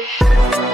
you.